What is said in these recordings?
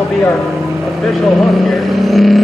will be our official hook here.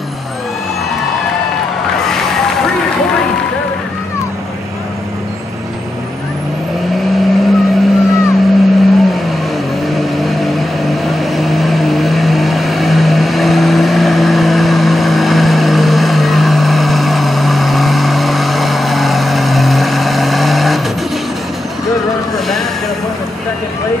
Run. Gonna put him second place.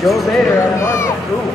Joe Bader of Marshall. Ooh,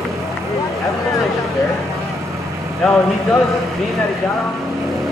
have a there. No, he does, being that he got off